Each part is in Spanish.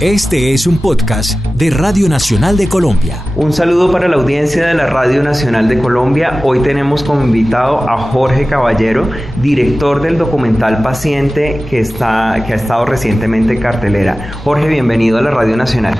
Este es un podcast de Radio Nacional de Colombia. Un saludo para la audiencia de la Radio Nacional de Colombia. Hoy tenemos como invitado a Jorge Caballero, director del documental Paciente que, está, que ha estado recientemente en cartelera. Jorge, bienvenido a la Radio Nacional.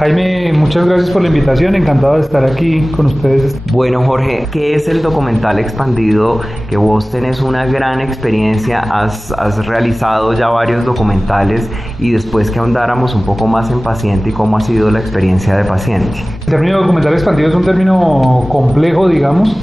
Jaime, muchas gracias por la invitación, encantado de estar aquí con ustedes. Bueno, Jorge, ¿qué es el documental expandido? Que vos tenés una gran experiencia, has, has realizado ya varios documentales y después que ahondáramos un poco más en paciente y cómo ha sido la experiencia de paciente. El término documental expandido es un término complejo, digamos,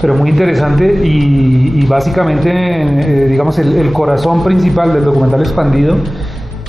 pero muy interesante y, básicamente, eh, digamos, el, el, corazón principal del documental expandido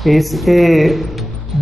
es... Eh,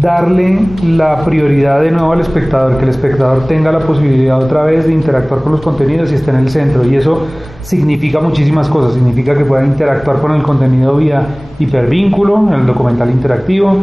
darle la prioridad de nuevo al espectador, que el espectador tenga la posibilidad otra vez de interactuar con los contenidos y esté en el centro. Y eso significa muchísimas cosas. Significa que pueda interactuar con el contenido vía hipervínculo, el documental interactivo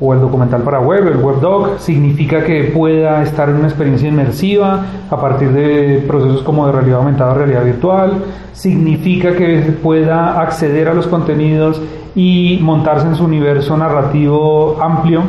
o el documental para web, el webdoc. Significa que pueda estar en una experiencia inmersiva a partir de procesos como de realidad aumentada, realidad virtual. Significa que pueda acceder a los contenidos y montarse en su universo narrativo amplio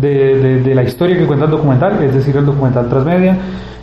de, la historia que cuenta el documental, es decir, el documental transmedia.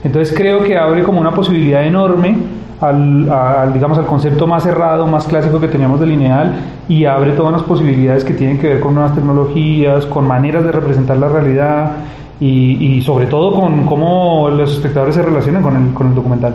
Entonces creo que abre como una posibilidad enorme al, digamos, al concepto más cerrado, más clásico que teníamos de lineal y abre todas las posibilidades que tienen que ver con nuevas tecnologías, con maneras de representar la realidad y, sobre todo con cómo los espectadores se relacionan con el, con el documental.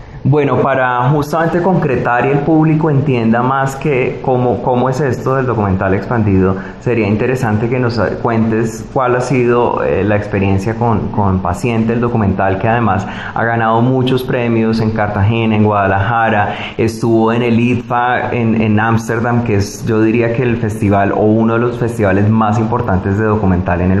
Bueno, para justamente concretar y el público entienda más que cómo, cómo es esto del documental expandido, sería interesante que nos cuentes cuál ha sido eh, la experiencia con, con, Paciente, el documental que además ha ganado muchos premios en Cartagena, en Guadalajara, estuvo en el IDFA en Ámsterdam, que es yo diría que el festival o uno de los festivales más importantes de documental en el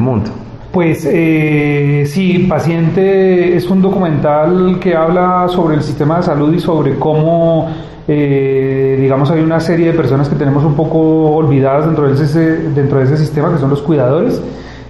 mundo. Pues eh, sí, Paciente es un documental que habla sobre el sistema de salud y sobre cómo, eh, digamos, hay una serie de personas que tenemos un poco olvidadas dentro de ese, dentro de ese sistema, que son los cuidadores.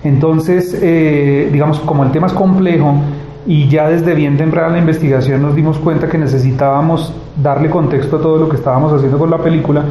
Entonces, eh, digamos, como el tema es complejo y ya desde bien temprana la investigación nos dimos cuenta que necesitábamos darle contexto a todo lo que estábamos haciendo con la película,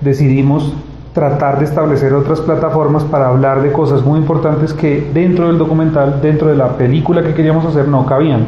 decidimos tratar de establecer otras plataformas para hablar de cosas muy importantes que dentro del documental, dentro de la película que queríamos hacer, no cabían.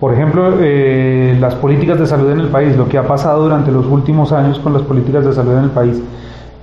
Por ejemplo, eh, las políticas de salud en el país, lo que ha pasado durante los últimos años con las políticas de salud en el país.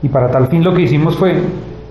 Y para tal fin lo que hicimos fue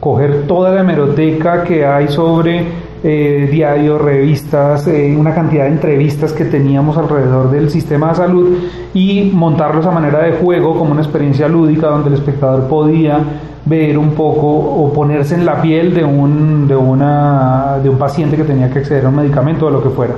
coger toda la hemeroteca que hay sobre eh, diarios, revistas, eh, una cantidad de entrevistas que teníamos alrededor del sistema de salud y montarlos a manera de juego como una experiencia lúdica donde el espectador podía ver un poco o ponerse en la piel de un, de una, de un paciente que tenía que acceder a un medicamento o lo que fuera.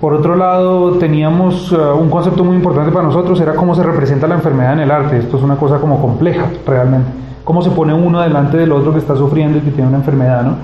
Por otro lado, teníamos eh, un concepto muy importante para nosotros, era cómo se representa la enfermedad en el arte. Esto es una cosa como compleja, realmente. Cómo se pone uno delante del otro que está sufriendo y que tiene una enfermedad, ¿no?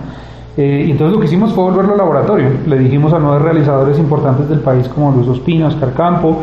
Eh, entonces lo que hicimos fue volverlo laboratorio. Le dijimos a nueve realizadores importantes del país como Luis Ospino, Oscar Campo,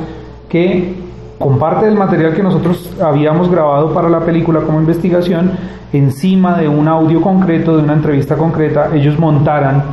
que con parte del material que nosotros habíamos grabado para la película como investigación, encima de un audio concreto, de una entrevista concreta, ellos montaran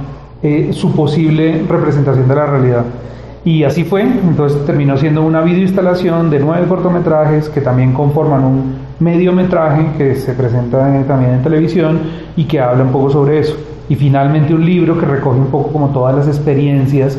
eh, su posible representación de la realidad. Y así fue, entonces terminó siendo una videoinstalación de nueve cortometrajes que también conforman un mediometraje que se presenta también en televisión y que habla un poco sobre eso y finalmente un libro que recoge un poco como todas las experiencias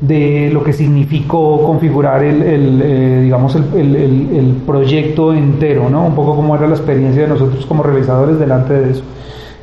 de lo que significó configurar el, eh, digamos el, el, proyecto entero, ¿no? Un poco como era la experiencia de nosotros como realizadores delante de eso.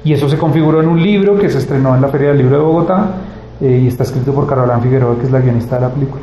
Y eso se configuró en un libro que se estrenó en la Feria del Libro de Bogotá eh, y está escrito por Carolán Figueroa, que es la guionista de la película.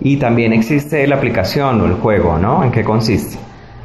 Y también existe la aplicación o el juego, ¿no? ¿En qué consiste?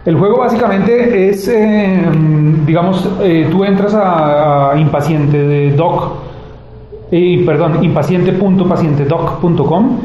El juego básicamente es, eh, digamos, eh, tú entras a, Impaciente de Doc, eh, perdón, impaciente.pacientedoc.com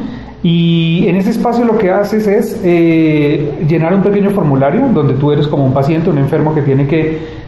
y en ese espacio lo que haces es llenar un pequeño formulario donde tú eres como un paciente, un enfermo que tiene que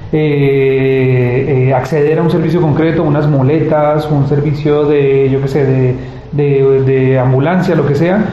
acceder a un servicio concreto, unas muletas, un servicio de, yo qué sé, de, de ambulancia, lo que sea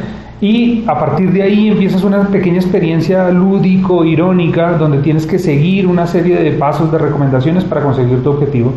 y a partir de ahí empiezas una pequeña experiencia lúdico, irónica, donde tienes que seguir una serie de pasos, de recomendaciones para conseguir tu objetivo.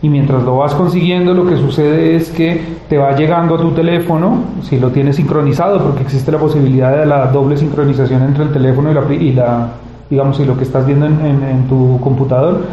Y mientras lo vas consiguiendo, lo que sucede es que te va llegando a tu teléfono, si lo tienes sincronizado, porque existe la posibilidad de la doble sincronización entre el teléfono y la, y la digamos, y lo que estás viendo en, tu computador,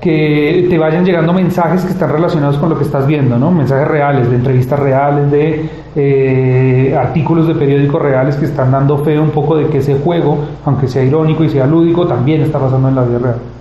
que te vayan llegando mensajes que están relacionados con lo que estás viendo, ¿no? Mensajes reales, de entrevistas reales, de eh, artículos de periódicos reales que están dando fe un poco de que ese juego, aunque sea irónico y sea lúdico, también está pasando en la vida real.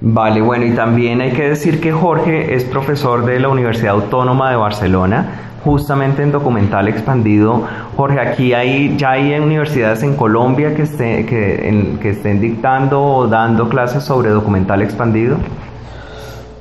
Vale, bueno, y también hay que decir que Jorge es profesor de la Universidad Autónoma de Barcelona, justamente en documental expandido. Jorge, aquí hay, ya hay universidades en Colombia que, esté, que, estén dictando o dando clases sobre documental expandido.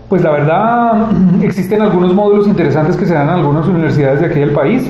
Pues la verdad, existen algunos módulos interesantes que se dan en algunas universidades de aquí del país.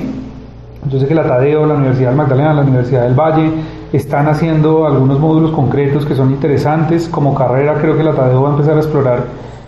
Yo sé que la Tadeo, la Universidad del Magdalena, la Universidad del Valle están haciendo algunos módulos concretos que son interesantes. Como carrera creo que la Tadeo va a empezar a explorar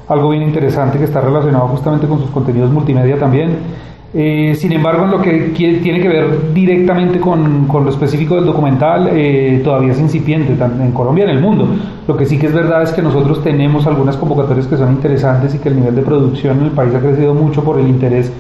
algo bien interesante que está relacionado justamente con sus contenidos multimedia también. Eh, sin embargo, en lo que tiene que ver directamente con, lo específico del documental, eh, todavía es incipiente, en Colombia y en el mundo. Lo que sí que es verdad es que nosotros tenemos algunas convocatorias que son interesantes y que el nivel de producción en el país ha crecido mucho por el interés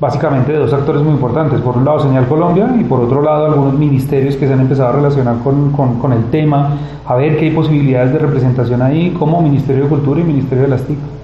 básicamente de dos actores muy importantes. Por un lado, Señal Colombia y por otro lado, algunos ministerios que se han empezado a relacionar con, con, con el tema, a ver qué hay posibilidades de representación ahí, como Ministerio de Cultura y Ministerio de las TIC.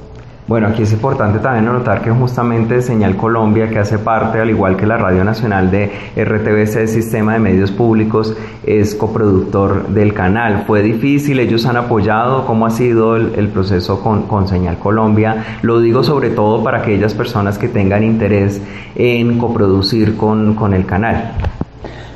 Bueno, aquí es importante también notar que justamente Señal Colombia, que hace parte, al igual que la Radio Nacional de RTBC, Sistema de Medios Públicos, es coproductor del canal. Fue difícil, ellos han apoyado cómo ha sido el, proceso con, con, Señal Colombia. Lo digo sobre todo para aquellas personas que tengan interés en coproducir con, con el canal.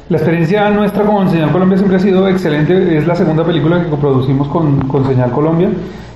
La experiencia nuestra con Señal Colombia siempre ha sido excelente. Es la segunda película que coproducimos con, con Señal Colombia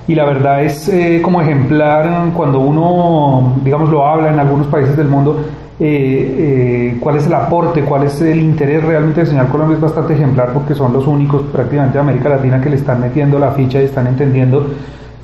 y la verdad es eh, como ejemplar cuando uno, digamos, lo habla en algunos países del mundo, eh, eh, cuál es el aporte, cuál es el interés realmente de Señal Colombia es bastante ejemplar porque son los únicos prácticamente de América Latina que le están metiendo la ficha y están entendiendo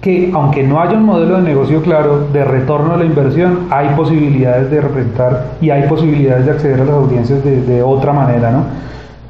que aunque no haya un modelo de negocio claro de retorno a la inversión, hay posibilidades de representar y hay posibilidades de acceder a las audiencias de, otra manera, ¿no?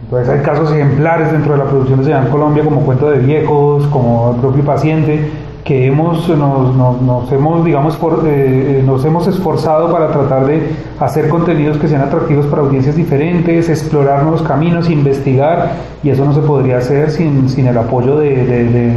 Entonces hay casos ejemplares dentro de la producción de Señal Colombia, como Cuento de Viejos, como El propio paciente, que hemos, nos, nos, hemos, digamos, eh, eh, nos hemos esforzado para tratar de hacer contenidos que sean atractivos para audiencias diferentes, explorar nuevos caminos, investigar, y eso no se podría hacer sin, sin el apoyo de, de, de,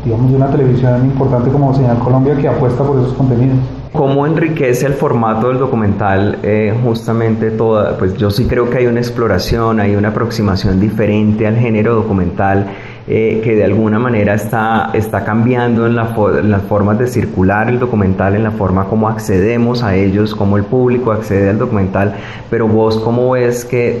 digamos, de una televisión importante como Señal Colombia que apuesta por esos contenidos. ¿Cómo enriquece el formato del documental eh, justamente toda? Pues yo sí creo que hay una exploración, hay una aproximación diferente al género documental eh, que de alguna manera está, está cambiando en, la las formas de circular el documental, en la forma como accedemos a ellos, como el público accede al documental, pero vos cómo ves que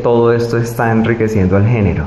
todo esto está enriqueciendo al género?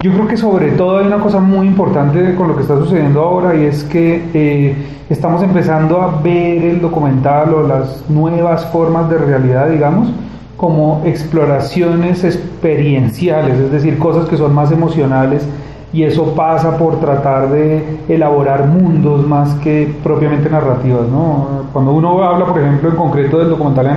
Yo creo que sobre todo hay una cosa muy importante con lo que está sucediendo ahora y es que eh, estamos empezando a ver el documental o las nuevas formas de realidad, digamos, como exploraciones experienciales, es decir, cosas que son más emocionales y eso pasa por tratar de elaborar mundos más que propiamente narrativas. ¿no? Cuando uno habla, por ejemplo, en concreto del documental en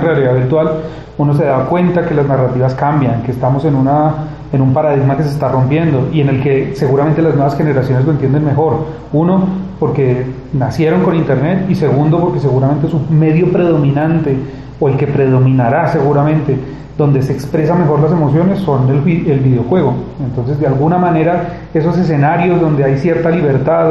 realidad virtual, uno se da cuenta que las narrativas cambian, que estamos en, una, en un paradigma que se está rompiendo y en el que seguramente las nuevas generaciones lo entienden mejor. Uno, porque nacieron con Internet y segundo, porque seguramente su medio predominante o el que predominará seguramente donde se expresa mejor las emociones son el, el, videojuego. Entonces, de alguna manera, esos escenarios donde hay cierta libertad,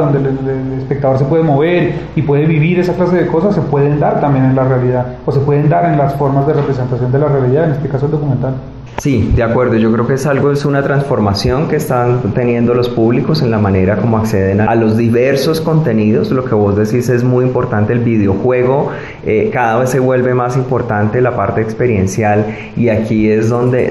donde el, el, espectador se puede mover y puede vivir esa clase de cosas, se pueden dar también en la realidad, o se pueden dar en las formas de representación de la realidad, en este caso el documental. Sí, de acuerdo. Yo creo que es algo, es una transformación que están teniendo los públicos en la manera como acceden a, los diversos contenidos. Lo que vos decís es muy importante. El videojuego eh, cada vez se vuelve más importante la parte experiencial y aquí es donde,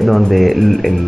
donde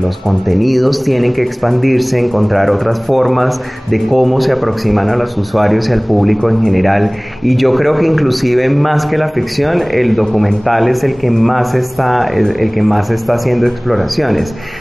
los contenidos tienen que expandirse, encontrar otras formas de cómo se aproximan a los usuarios y al público en general. Y yo creo que inclusive más que la ficción, el documental es el que más está, el que más está haciendo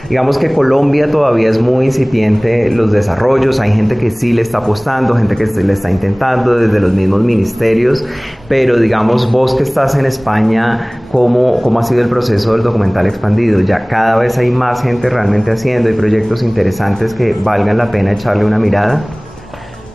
Digamos que Colombia todavía es muy incipiente los desarrollos, hay gente que sí le está apostando, gente que le está intentando desde los mismos ministerios, pero digamos vos que estás en España, ¿cómo, cómo ha sido el proceso del documental expandido? Ya cada vez hay más gente realmente haciendo, hay proyectos interesantes que valgan la pena echarle una mirada.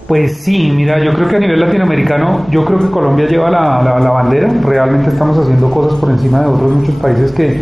Pues sí, mira, yo creo que a nivel latinoamericano, yo creo que Colombia lleva la, la, la bandera, realmente estamos haciendo cosas por encima de otros muchos países que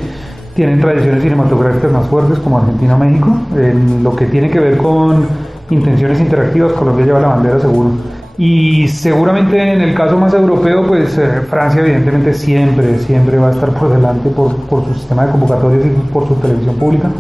tienen tradiciones cinematográficas más fuertes como Argentina o México. En lo que tiene que ver con intenciones interactivas, Colombia lleva la bandera seguro. Y seguramente en el caso más europeo, pues eh, Francia evidentemente siempre, siempre va a estar por delante por, por su sistema de convocatorias y por su televisión pública.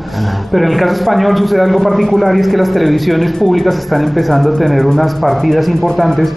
Pero en el caso español sucede algo particular y es que las televisiones públicas están empezando a tener unas partidas importantes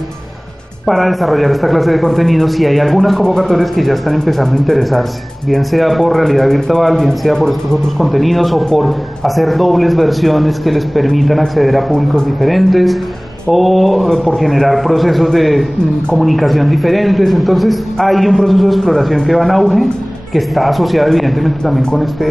para desarrollar esta clase de contenidos y hay algunas convocatorias que ya están empezando a interesarse, bien sea por realidad virtual, bien sea por estos otros contenidos o por hacer dobles versiones que les permitan acceder a públicos diferentes o eh, por generar procesos de mm, comunicación diferentes. Entonces hay un proceso de exploración que va en auge, que está asociado evidentemente también con esta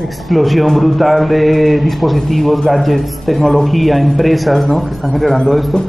explosión brutal de dispositivos, gadgets, tecnología, empresas ¿no? que están generando esto.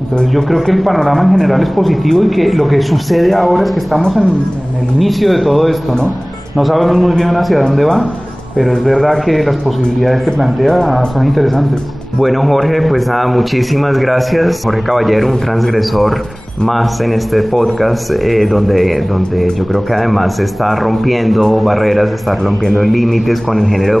Entonces yo creo que el panorama en general es positivo y que lo que sucede ahora es que estamos en, el inicio de todo esto, ¿no? No sabemos muy bien hacia dónde va, pero es verdad que las posibilidades que plantea son interesantes. Bueno Jorge, pues nada, muchísimas gracias. Jorge Caballero, un transgresor más en este podcast, eh, donde, donde yo creo que además se está rompiendo barreras, se está rompiendo límites con el género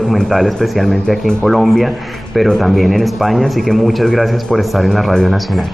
documental, especialmente aquí en Colombia, pero también en España. Así que muchas gracias por estar en la Radio Nacional.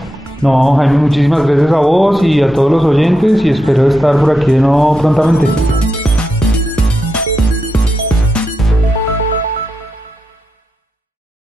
No, Jaime, muchísimas gracias a vos y a todos los oyentes y espero estar por aquí de nuevo prontamente.